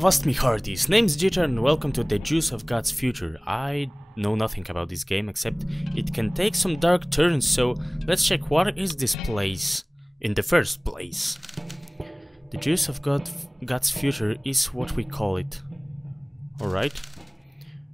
Avast me hearties, name's Jitter and welcome to the Juice of God's Future. I know nothing about this game except it can take some dark turns, so let's check what is this place in the first place. The Juice of God, God's Future is what we call it. Alright.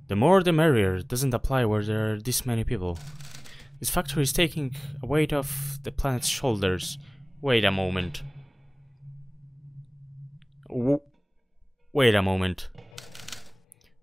The more the merrier doesn't apply where there are this many people. This factory is taking a weight off the planet's shoulders. Wait a moment. W wait a moment.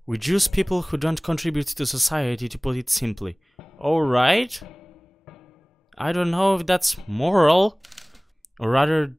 We choose people who don't contribute to society, to put it simply. Alright? I don't know if that's moral. Or rather,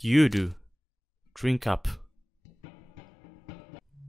you do. Drink up.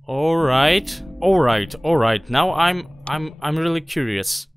Alright, alright, alright. Now I'm I'm I'm really curious.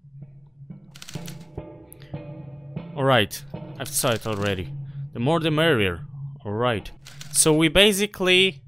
Alright, I've saw it already. The more the merrier. Alright. So we basically...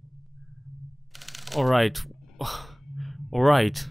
Alright. Alright.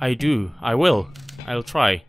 I do. I will. I'll try.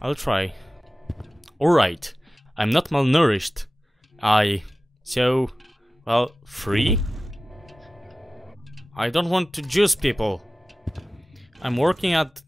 I'll try. Alright. I'm not malnourished. I... So... Well, free? I don't want to juice people. I'm working at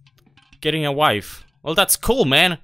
getting a wife. Well, that's cool, man.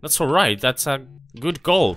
That's alright. That's a good goal.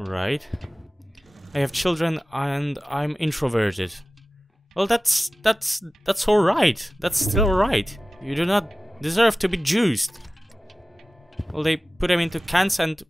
Alright. I have children and I'm introverted. Well, that's that's that's all right. That's still right. You do not deserve to be juiced. Well, they put them into cans and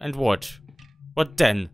and what? What then?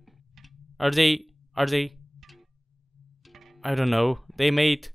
Are they are they? I don't know. They made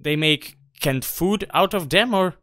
they make canned food out of them, or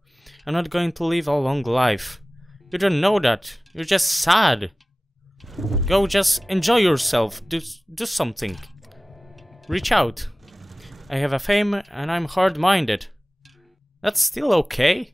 I'm not going to live a long life. You don't know that. You're just sad. Go just enjoy yourself. Do, do something. Reach out. I have a fame and I'm hard-minded. That's still okay.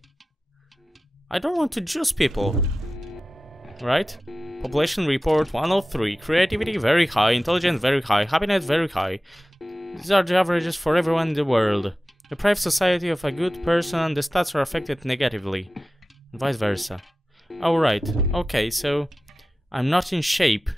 I don't want to juice people. Right? Population report 103. Creativity very high. Intelligence very high. Happiness very high. These are the averages for everyone in the world. Deprived society of a good person, and the stats are affected negatively. Vice versa. Alright, okay, so I'm not in shape.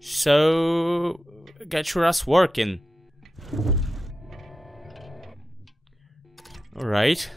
So get your ass working. Alright.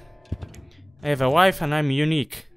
I have a wife and I'm unique.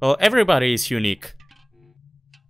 Well, everybody is unique.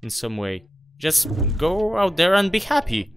In some way. Just go out there and be happy.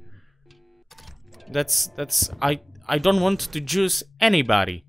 That's, that's, I, I don't want to juice anybody.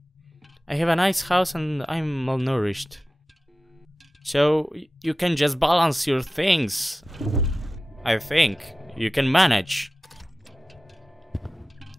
I have a nice house and I'm malnourished. So you can just balance your things. I think. You can manage.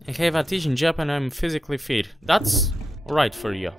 I have a teaching job and I'm physically fit. That's right for you.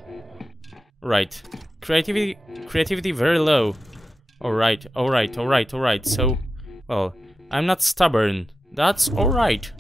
Right. Creativity creativity very low. Alright, alright, alright, alright. So well, I'm not stubborn. That's alright.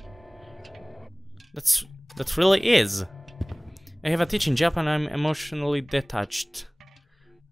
That's that really is. I have a teaching job and I'm emotionally detached.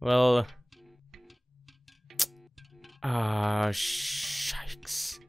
Well, Ah, uh, shikes.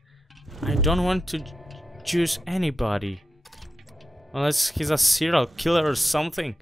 I don't want to choose anybody. Unless he's a serial killer or something.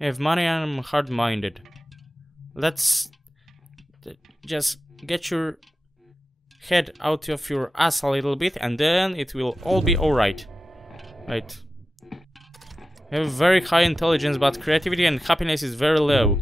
I have money and I'm hard-minded. Let's just get your head out of your ass a little bit and then it will all be alright. Right. I have very high intelligence but creativity and happiness is very low.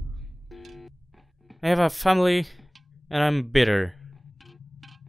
I have a family and I'm bitter.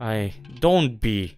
I don't be.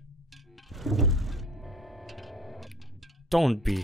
Don't be.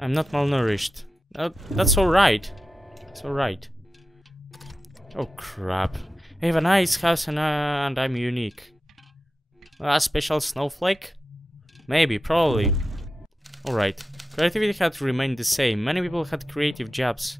I'm not malnourished. that's alright. It's alright. Oh crap. I have a nice house and, uh, and I'm unique. A special snowflake? Maybe, probably. Alright. Creativity had remained the same. Many people had creative jobs.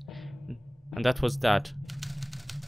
And that was that.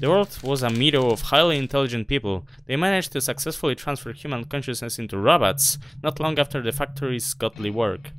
The world was a meadow of highly intelligent people. They managed to successfully transfer human consciousness into robots not long after the factory's godly work.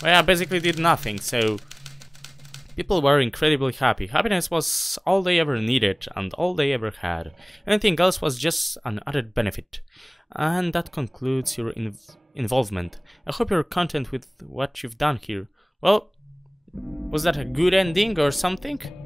Well, yeah, basically did nothing, so... People were incredibly happy. Happiness was all they ever needed and all they ever had. Anything else was just an added benefit. And that concludes your inv involvement. I hope you're content with what you've done here. Well, was that a good ending or something?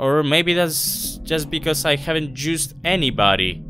Or maybe that's just because I haven't juiced anybody.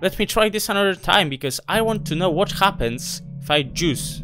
Let me try this another time because I want to know what happens if I juice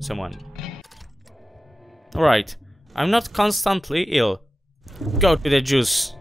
someone. Alright, I'm not constantly ill. Go to the juice.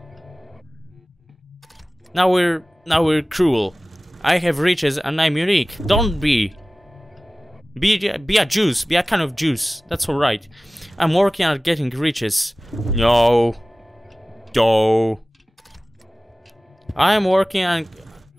Now we're now we're cruel. I have riches and I'm unique. Don't be. Be be a juice. Be a kind of juice. That's alright. I'm working on getting riches. No. No. I'm working on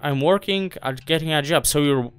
I'm working at getting a job. So you're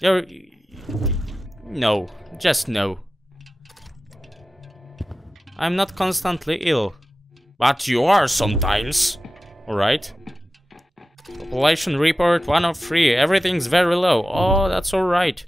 you're no. Just no. I'm not constantly ill. But you are sometimes. Alright. Population report 1 of 3. Everything's very low. Oh, that's alright.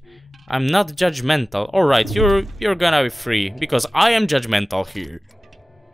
I'm not judgmental. Alright, you're you're gonna be free. Because I am judgmental here.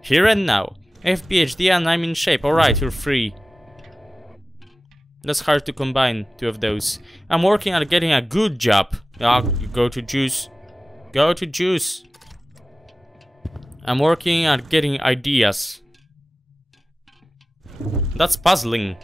Here and now. FPHD and I'm in shape. Alright, you're free. That's hard to combine two of those. I'm working on getting a good job. Yeah, go to juice. Go to juice. I'm working at getting ideas. That's puzzling.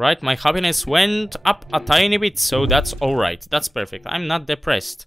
Right, my happiness went up a tiny bit, so that's alright. That's perfect. I'm not depressed.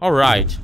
Alright.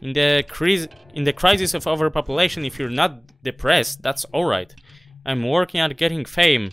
In the in the crisis of overpopulation, if you're not depressed, that's alright. I'm working at getting fame.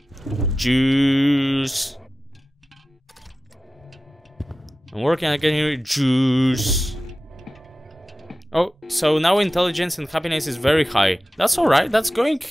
Juice. I'm working at getting juice. Oh, so now intelligence and happiness is very high. That's alright, that's going...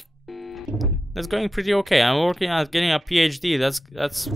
That's going pretty okay. I'm working on getting a PhD. That's that's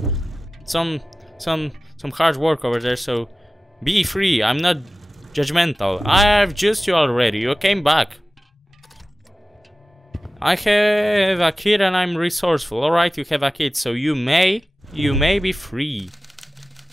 some some some hard work over there, so be free. I'm not judgmental. I have just you already. You came back. I have a kid and I'm resourceful. Alright, you have a kid, so you may you may be free.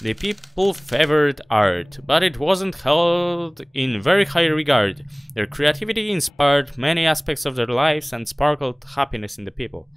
The people favored art, but it wasn't held in very high regard. Their creativity inspired many aspects of their lives and sparkled happiness in the people.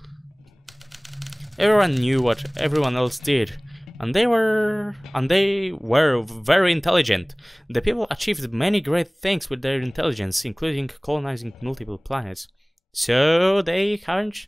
Everyone knew what everyone else did, and they were and they were very intelligent. The people achieved many great things with their intelligence, including colonizing multiple planets. So they haven't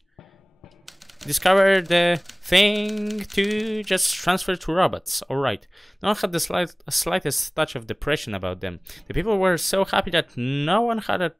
discovered the thing to just transfer to robots. Alright. No one had the slight, slightest touch of depression about them. The people were so happy that no one had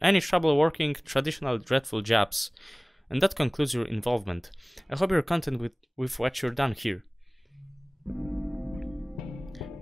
any trouble working traditional dreadful jobs. And that concludes your involvement. I hope you're content with, with what you're done here.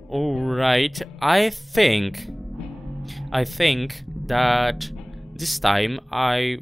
Alright, I think... I think that this time I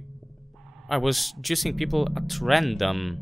I was juicing people at random.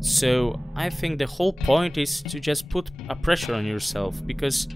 So I think the whole point is to just put a pressure on yourself because,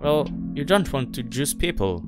well, you don't want to juice people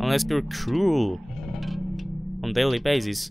unless you're cruel on daily basis.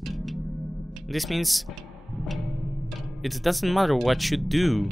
This means it doesn't matter what you do.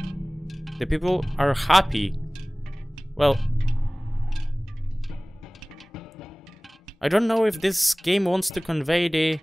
The people are happy. Well, I don't know if this game wants to convey the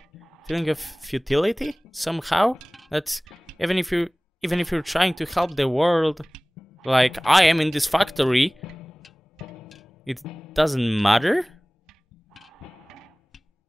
feeling of futility somehow. That even if you even if you're trying to help the world, like I am in this factory, it doesn't matter.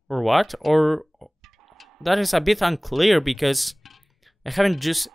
Or what? Or that is a bit unclear because I haven't just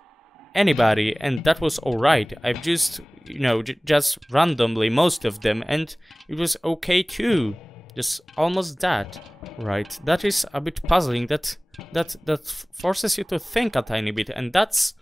anybody and that was alright. I've just, you know, just randomly most of them and it was okay too. Just almost that. Right, that is a bit puzzling. That that that forces you to think a tiny bit, and that's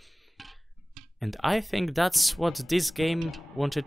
and I think that's what this game wanted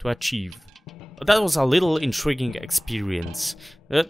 to achieve. That was a little intriguing experience. Uh,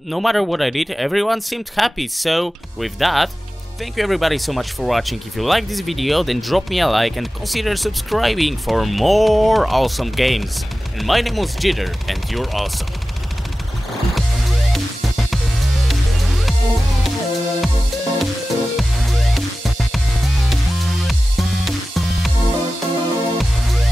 no matter what I did, everyone seemed happy, so with that, thank you everybody so much for watching. If you like this video, then drop me a like and consider subscribing for more awesome games. And my name was Jitter, and you're awesome.